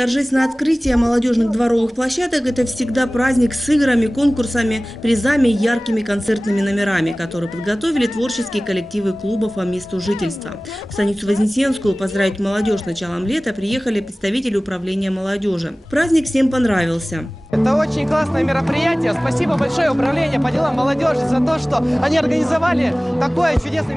Торжественное открытие молодежных дворовых площадок – это всегда праздник с играми, конкурсами, призами яркими концертными номерами, которые подготовили творческие коллективы клубов по месту жительства. В станицу Вознесенскую поздравить молодежь с началом лета приехали представители управления молодежи. Праздник всем понравился. Это очень классное мероприятие. Спасибо большое управлению по делам молодежи за то, что они организовали такое чудесное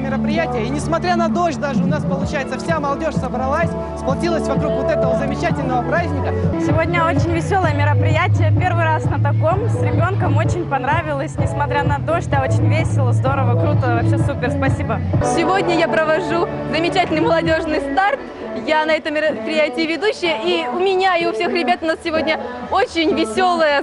мероприятие. И несмотря на дождь, даже у нас, получается, вся молодежь собралась, сплотилась вокруг вот этого замечательного праздника. Сегодня очень веселое мероприятие. Первый раз на таком. С ребенком очень понравилось. Несмотря на дождь, а очень весело, здорово, круто. Вообще супер, спасибо. Сегодня я провожу замечательный молодежный старт. Я на этом мероприятии ведущая, и у меня и у всех ребят у нас сегодня очень веселое,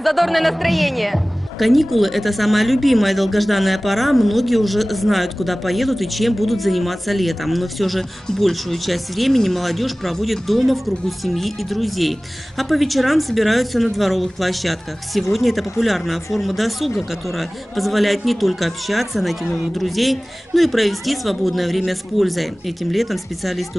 задорное настроение. Каникулы – это самая любимая долгожданная пора. Многие уже знают, куда поедут и чем будут заниматься летом. Но все же большую часть времени молодежь проводит дома в кругу семьи и друзей. А по вечерам собираются на дворовых площадках. Сегодня это популярная форма досуга, которая позволяет не только общаться, найти новых друзей, но и провести свободное время с пользой. Этим летом специалисты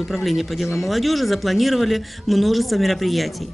управления по делам молодежи запланировали множество мероприятий.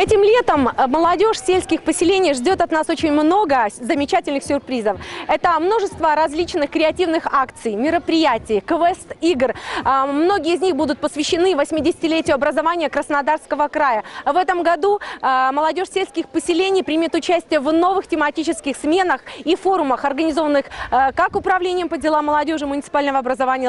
Этим летом э, молодежь сельских поселений ждет от нас очень много замечательных сюрпризов. Это множество различных креативных акций, мероприятий, квест-игр. А, Многие из них будут посвящены 80-летию образования Краснодарского края. В этом году а, молодежь сельских поселений примет участие в новых тематических сменах и форумах, организованных а, как Управлением по делам молодежи муниципального образования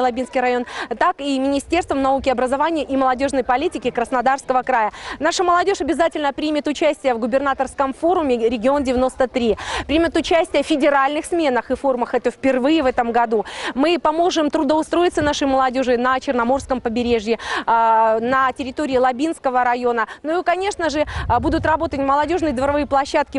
Лабинский район, так и Министерством науки, образования и молодежной политики Краснодарского края. Наша молодежь обязательно примет участие в губернаторском форуме «Регион 93», примет участие в федеральных сменах и форумах. Это впервые в этом году. Мы поможем трудоустроиться нашей молодежи на Черноморском побережье, а, на территории Лабинского района. Ну и, конечно же, а, будут работать молодежные дворовые площадки,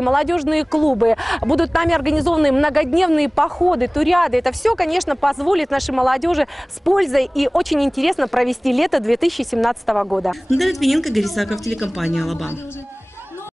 молодежные клубы. Будут нами организованы многодневные походы, туриады. Это все, конечно, позволит нашей молодежи с пользой и очень интересно провести лето 2017 года. Наталья Твиненко, Горисаков, телекомпания «Алабам».